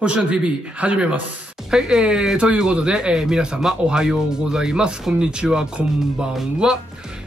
星野 TV 始めます。はい、えー、ということで、えー皆様おはようございます。こんにちは、こんばんは。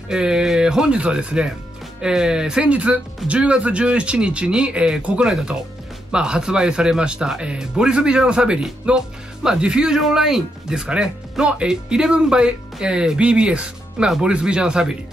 えー、本日はですね、えー、先日10月17日に、えー国内だと、まあ、発売されました、えーボリス・ビジャン・サベリの、まあ、ディフュージョンラインですかね、の、えー、11 by、えー BBS、まあ、ボリス・ビジャン・サベリ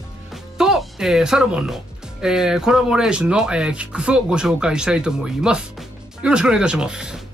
と、えーサロモンの、えーコラボレーションの、えーキックスをご紹介したいと思います。よろしくお願いいたします。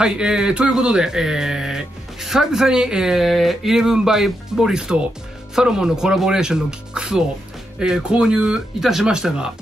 はい、えー、ということで、えー、久々に、えー、11 by ボリスとサロモンのコラボレーションのキックスを、えー購入いたしましたが、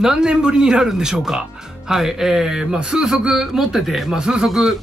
何年ぶりになるんでしょうか。はい、えー、まあ、数足持ってて、まあ、数足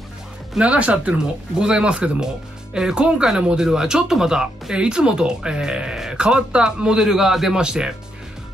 流したっていうのもございますけども、えー今回のモデルはちょっとまた、えーいつもと、えー変わったモデルが出まして、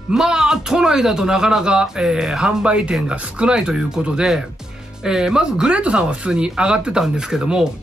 まあ、都内だとなかなか、えー販売店が少ないということで、えーまずグレートさんは普通に上がってたんですけども、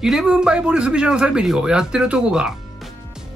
11バイボリスビジョンサイベリをやってるとこが、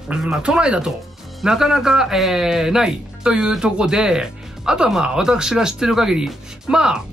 まあ、都内だとなかなか、えーないというとこで、あとはまあ私が知ってる限り、ま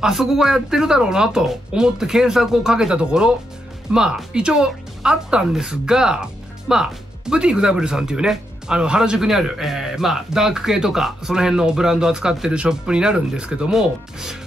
あ、あそこがやってるだろうなと思って検索をかけたところ、まあ一応あったんですが、まあ、ブティーク W さんっていうね、あの原宿にある、えーまあダーク系とかその辺のブランドを扱ってるショップになるんですけども、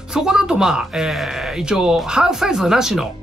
そこだとまあ、えー一応ハーフサイズはなしの、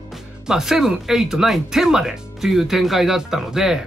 まあ、7、8、9、10までという展開だったので、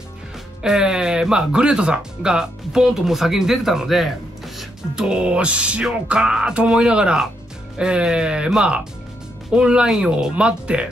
えーまあ、グレートさんがポンともう先に出てたので、どうしようかなと思いながら、えーまあ、オンラインを待って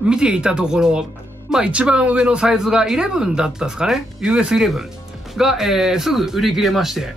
見ていたところ、まあ一番上のサイズが11だったですかね？US11 が、えーすぐ売り切れまして、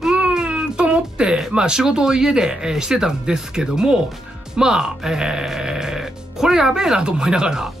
うーんと思って、まあ仕事を家で、えーしてたんですけども、まあ、えーこれやべえなと思いながら、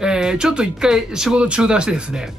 えーちょっと一回仕事中断してですね、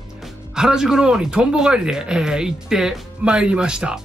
原宿の方にトンボ帰りで、えー行ってまいりました。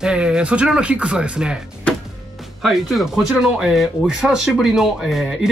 えーそちらのキックスがですね、はい、というかこちらの、えーお久しぶりの、えー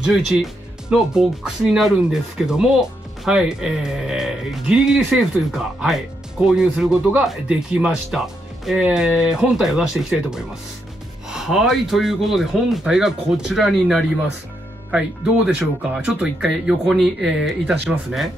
11、11のボックスになるんですけども、はい、えーギリギリセーフというか、はい、購入することができました。えー本体を出していきたいと思います。はい、ということで本体がこちらになります。はい、どうでしょうか？ちょっと一回横に、えーいたしますね。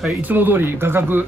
はい、いつも通り画角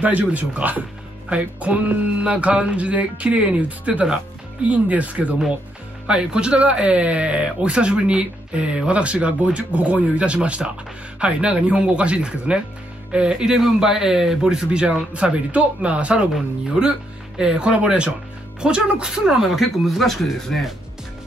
大丈夫でしょうか？はい、こんな感じで綺麗に映ってたらいいんですけども、はい、こちらが、えー、お久しぶりに、えー、私がごご購入いたしました。はい、なんか日本語おかしいですけどね。えー、11 by、えー、ボリス・ビジャン・サベリと、まあ、サロモンによる、えー、コラボレーション。こちらの靴の名前が結構難しくてですね、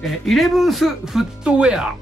えー、イレブンス・フットウェア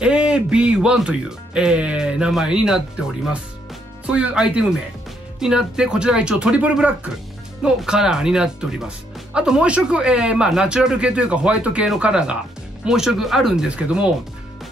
AB1 という、えー名前になっております。そういうアイテム名になって、こちらが一応トリプルブラックのカラーになっております。あともう一色、えーまあナチュラル系というかホワイト系のカラーがもう一色あるんですけども、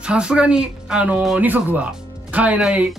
さすがに、あのー、2足は買えない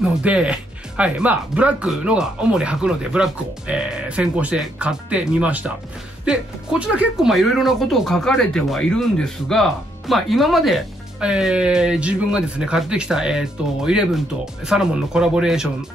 ので、はい。まあ、ブラックのが主に履くので、ブラックを、えー先行して買ってみました。で、こちら結構まあいろいろなことを書かれてはいるんですが、まあ今まで、えー自分がですね、買ってきた、えっ、と、11とサロモンのコラボレーション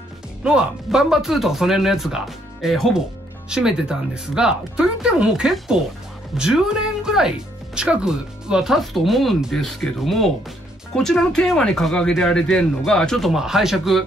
のは、バンバ2とかその辺のやつが、えーほぼ占めてたんですが、と言ってももう結構10年ぐらい近くは経つと思うんですけども、こちらのテーマに掲げられてるのが、ちょっとまあ拝借、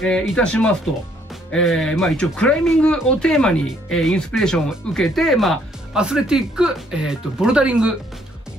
えーいたしますと、えーまあ一応クライミングをテーマに、えーインスピレーションを受けて、まあアスレティック、えーと、ボルダリング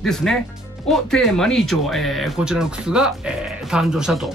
ですね、をテーマに一応、えーこちらの靴が、えー誕生したと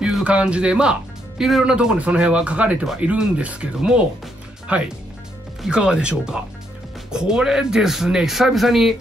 いう感じで、まあいろいろなところにその辺は書かれてはいるんですけども、はい、いかがでしょうか？これですね、久々に、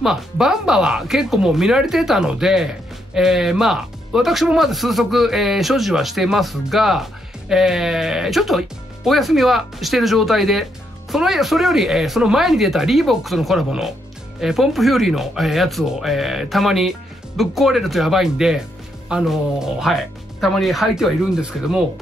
まあ、バンバは結構もう見られてたので、えーまあ、私もまだ数足、えー所持はしてますが、えーちょっとお休みはしてる状態で、その、それより、えーその前に出たリーボックとのコラボの、えーポンプフューリーの、えーやつを、えーたまにぶっ壊れるとやばいんで、あのーはい、たまに履いてはいるんですけども、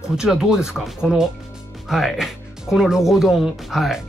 こちらどうですか？この、はい、このロゴドン、はい。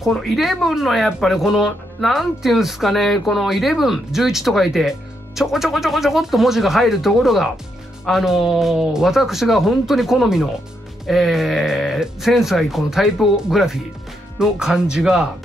この11のやっぱりこの、なんていうんですかね、この11、11と書いて、ちょこちょこちょこちょこっと文字が入るところが、あのー私が本当に好みの、えー、センスがいいこのタイポグラフィーの感じが、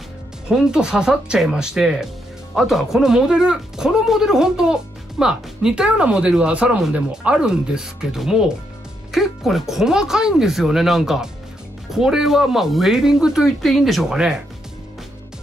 本当刺さっちゃいまして、あとはこのモデル、このモデル本当まあ似たようなモデルはサロモンでもあるんですけども結構ね細かいんですよねなんかこれはまあウェービングと言っていいんでしょうかね。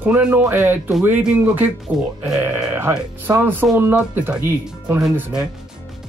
この辺の、えー、っとウェービングが結構、えー、はい3層になってたりこの辺ですね。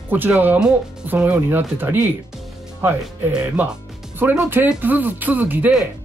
こちら側もそのようになってたりはいえー、まあそれのテープ続きで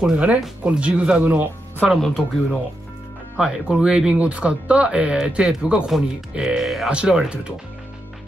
これがねこのジグザグのサラモン特有のはい、このウェービングを使った、えー、テープがここに、えー、あしらわれてると、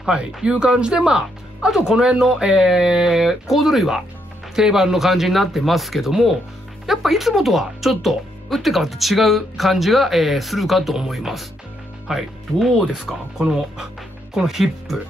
はい、いう感じで、まあ、あとこの辺の、えー、コード類は定番の感じになってますけども、やっぱいつもとはちょっと打って変わって違う感じが、えー、するかと思います。はい。どうですか？この、このヒップ。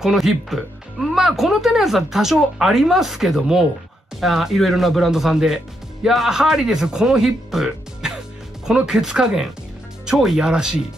このヒップ。まあ、この手のやつは多少ありますけども、あいろいろなブランドさんで。やはりですこのヒップ。このケツ加減超いやらしい、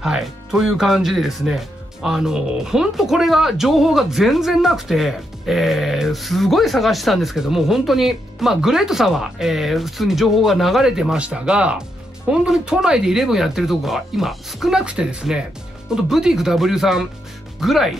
はい、という感じでですねあの本当これが情報が全然なくて、えー、すごい探してたんですけども本当にまあグレートさんは、えー、普通に情報が流れてましたが本当に都内で11やってるとこが今少なくてですね本当ブティック W さんぐらい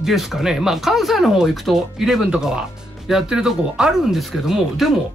ですかね。まあ関西の方行くと11とかはやってるとこあるんですけどもでも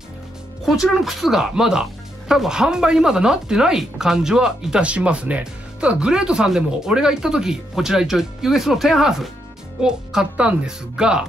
こちらの靴がまだ多分販売にまだなってない感じはいたしますね。ただグレートさんでも俺が行った時こちら一応 US の10ハーフを買ったんですが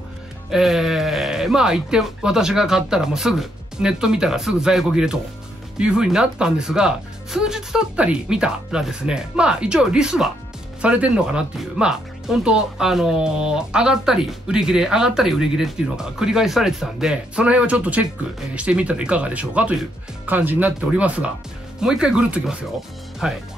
えー、まあ行って私が買ったらもうすぐネット見たらすぐ在庫切れという風になったんですが数日経ったり見たらですねまあ一応リスはされてるのかなっていうまあ本当あのー、上がったり売り切れ上がったり売り切れっていうのが繰り返されてたんでその辺はちょっとチェック、してみたらいかがでしょうかという感じになっておりますがもう一回ぐるっときますよ。はい。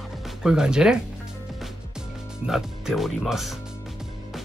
こういう感じでね。なっております。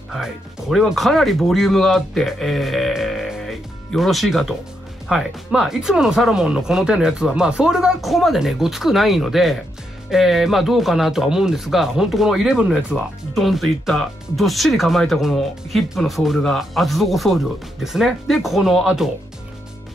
はい。これはかなりボリュームがあって、えー、よろしいかと。はい。まあいつものサロモンのこの手のやつはまあソールがここまでねごつくないのでえー、まあどうかなとは思うんですが本当この11のやつはドンといったどっしり構えたこのヒップのソールが厚底ソールですね。でここのあと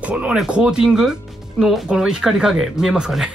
このねコーティングのこの光加減見えますかね。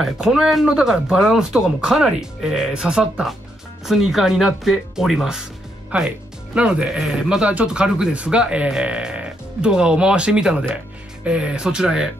はいこの辺のだからバランスとかもかなり、えー、刺さったスニーカーになっております。はい。なので、えー、またちょっと軽くですが、えー、動画を回してみたので、えー、そちらへ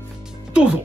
どうぞ。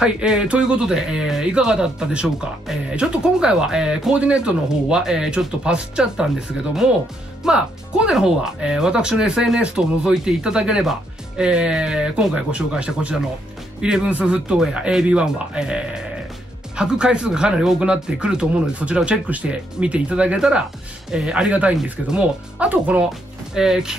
はい、えー、ということで、えー、いかがだったでしょうか、えー、ちょっと今回は、えー、コーディネートの方は、えー、ちょっとパスっちゃったんですけども、まあ、コーデの方は、えー、私の SNS と覗いていただければ、えー、今回ご紹介したこちらのイレブンスフットウェア AB1 は、えー、履く回数がかなり多くなってくると思うので、そちらをチェックしてみていただけたら、えー、ありがたいんですけども、あとこの、えー、キ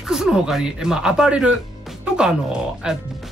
ックスの他に、まあ、アパレルとか、あの、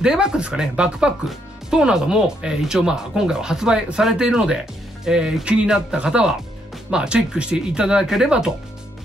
デイバッグですかね、バックパック、等なども、えー、一応まあ今回は発売されているので、えー、気になった方は、まあチェックしていただければと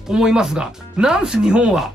思いますが、なんせ日本は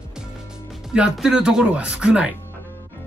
やってるところが少ない。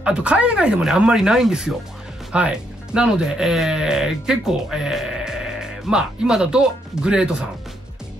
あと海外でもね、あんまりないんですよ。はい。なので、えー、結構、えー、まあ今だとグレートさん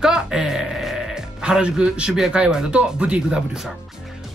が、えー、原宿渋谷界隈だとブティーク W さん。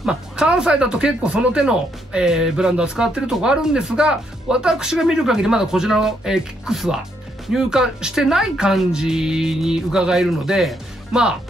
まあ、関西だと結構その手の、えー、ブランドは使ってるとこあるんですが私が見る限りまだこちらの、えー、キックスは、入荷してない感じに伺えるので、まあ、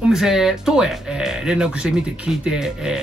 お店等へ、えー、連絡してみて聞いて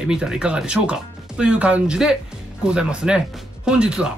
み、えー、たらいかがでしょうかという感じでございますね。本日は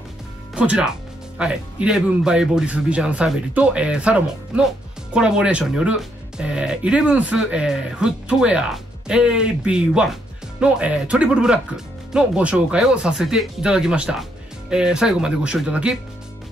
こちら、はい、イレブンバイボリス・ビジャン・サベリと、えー、サロモンのコラボレーションによる、えー、イレブンス、えー、フットウェア AB1 の、えー、トリプルブラックのご紹介をさせていただきました。えー、最後までご視聴いただき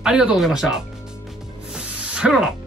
ありがとうございました。さようなら。